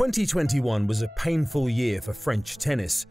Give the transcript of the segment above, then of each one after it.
2021 was a painful year for French tennis.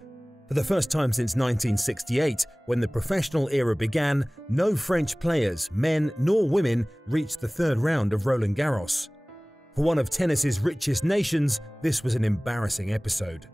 For the first time since 1968, when the professional era began, no French players, men nor women, reached the third round of Roland Garros. For one of tennis's richest nations, this was an embarrassing episode.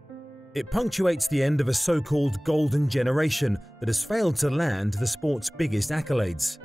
It punctuates the end of a so-called golden generation that has failed to land the sport's biggest accolades.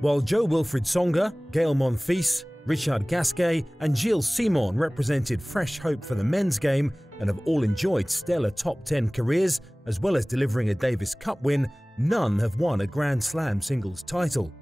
While Jo-Wilfried Tsonga, Gael Monfils, Richard Gasquet and Gilles Simon represented fresh hope for the men's game and have all enjoyed stellar top 10 careers as well as delivering a Davis Cup win, none have won a Grand Slam singles title.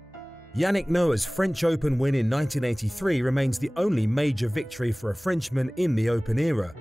Yannick Noah's French Open win in 1983 remains the only major victory for a Frenchman in the Open era.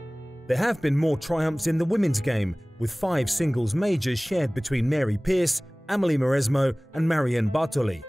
There have been more triumphs in the women's game, with five singles majors shared between Mary Pierce, Amelie Mauresmo and Marion Bartoli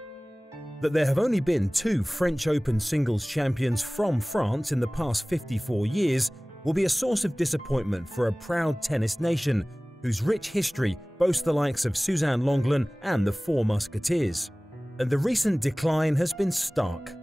that there have only been two French Open singles champions from France in the past 54 years will be a source of disappointment for a proud tennis nation whose rich history boasts the likes of Suzanne Lenglen and the Four Musketeers. And the recent decline has been stark.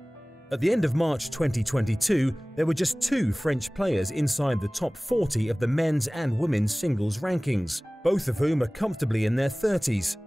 At the end of March 2022, there were just two French players inside the top 40 of the men's and women's singles rankings, both of whom are comfortably in their 30s.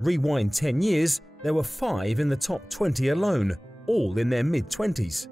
Rewind 10 years, there were five in the top 20 alone, all in their mid-20s.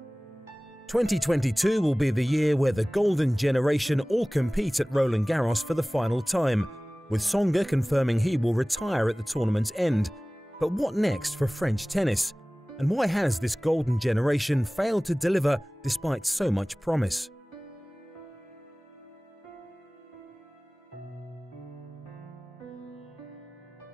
2022 will be the year where the golden generation all compete at Roland Garros for the final time, with Tsonga confirming he will retire at the tournament's end. But what next for French tennis? And why has this golden generation failed to deliver despite so much promise?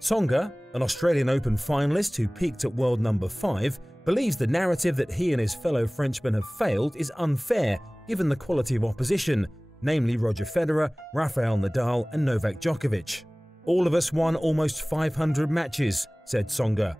Tsonga, an Australian Open finalist who peaked at world number 5, believes the narrative that he and his fellow Frenchmen have failed is unfair given the quality of opposition, namely Roger Federer, Rafael Nadal and Novak Djokovic. All of us won almost 500 matches, said Tsonga.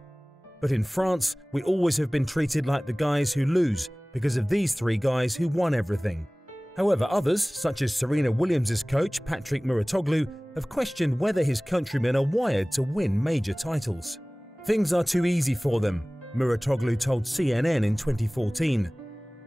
But in France, we always have been treated like the guys who lose because of these three guys who won everything. However, others, such as Serena Williams' coach Patrick Mouratoglou, have questioned whether his countrymen are wired to win major titles. Things are too easy for them, Mouratoglou told CNN in 2014.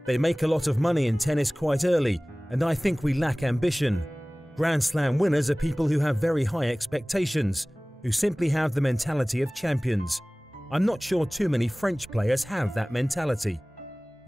They make a lot of money in tennis quite early, and I think we lack ambition. Grand Slam winners are people who have very high expectations, who simply have the mentality of champions. I'm not sure too many French players have that mentality.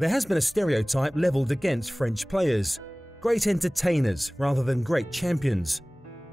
There has been a stereotype levelled against French players. Great entertainers rather than great champions.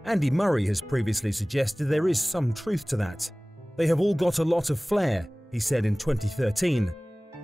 Andy Murray has previously suggested there is some truth to that. They have all got a lot of flair, he said in 2013.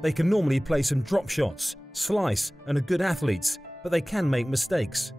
They can normally play some drop shots, slice, and are good athletes, but they can make mistakes.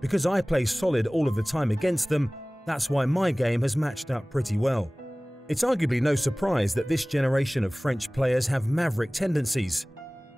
Because I play solid all of the time against them, that's why my game has matched up pretty well. It's arguably no surprise that this generation of French players have maverick tendencies.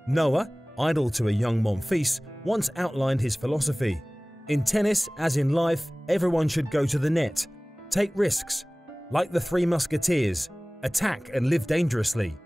Noah, idol to a young Monfils, once outlined his philosophy. In tennis, as in life, everyone should go to the net, take risks, like the Three Musketeers, attack and live dangerously.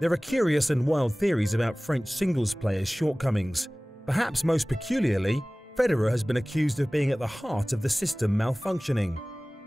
There are curious and wild theories about French singles players' shortcomings. Perhaps most peculiarly, Federer has been accused of being at the heart of the system malfunctioning.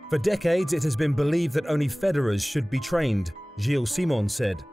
For decades, it has been believed that only Federers should be trained, Gilles Simon said.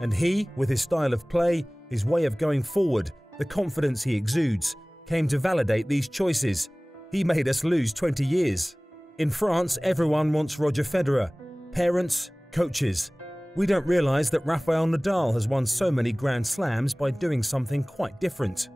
And he, with his style of play, his way of going forward, the confidence he exudes, came to validate these choices. He made us lose 20 years. In France, everyone wants Roger Federer. Parents, coaches. We don't realise that Rafael Nadal has won so many Grand Slams by doing something quite different.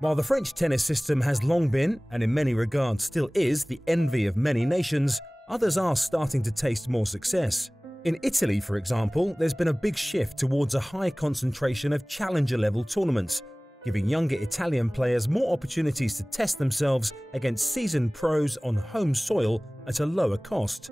While the French tennis system has long been, and in many regards still is, the envy of many nations, others are starting to taste more success. In Italy, for example, there's been a big shift towards a high concentration of challenger-level tournaments, giving younger Italian players more opportunities to test themselves against seasoned pros on home soil at a lower cost.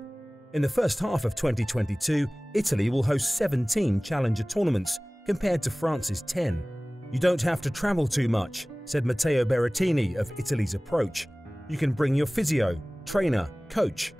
In the first half of 2022, Italy will host 17 challenger tournaments compared to France's 10. You don't have to travel too much, said Matteo Berrettini of Italy's approach. You can bring your physio, trainer, coach.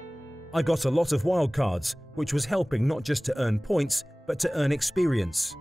I got a lot of wildcards, which was helping not just to earn points, but to earn experience.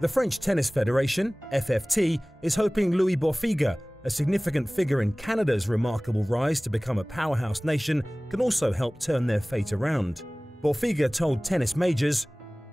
The French Tennis Federation, FFT, is hoping Louis Borfiga, a significant figure in Canada's remarkable rise to become a powerhouse nation, can also help turn their fate around. Borfiga told tennis majors,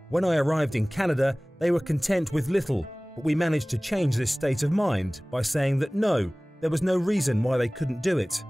When I arrived in Canada, they were content with little, but we managed to change this state of mind by saying that no, there was no reason why they couldn't do it.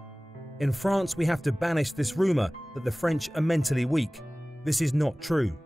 In France, we have to banish this rumour that the French are mentally weak. This is not true.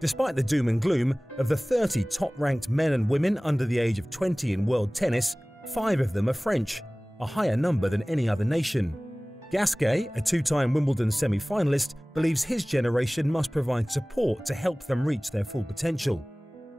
Despite the doom and gloom, of the 30 top ranked men and women under the age of 20 in world tennis, five of them are French, a higher number than any other nation. Gasquet, a two time Wimbledon semi finalist, believes his generation must provide support to help them reach their full potential.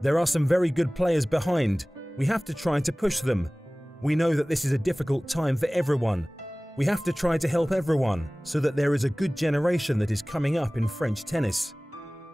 There are some very good players behind. We have to try to push them. We know that this is a difficult time for everyone. We have to try to help everyone so that there is a good generation that is coming up in French tennis.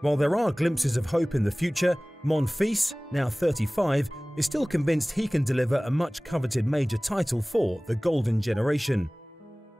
While there are glimpses of hope in the future, Monfils, now 35, is still convinced he can deliver a much coveted major title for the Golden Generation.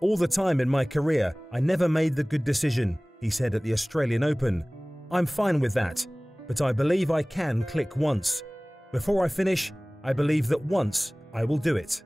All the time in my career, I never made the good decision, he said at the Australian Open. I'm fine with that, but I believe I can click once. Before I finish, I believe that once I will do it.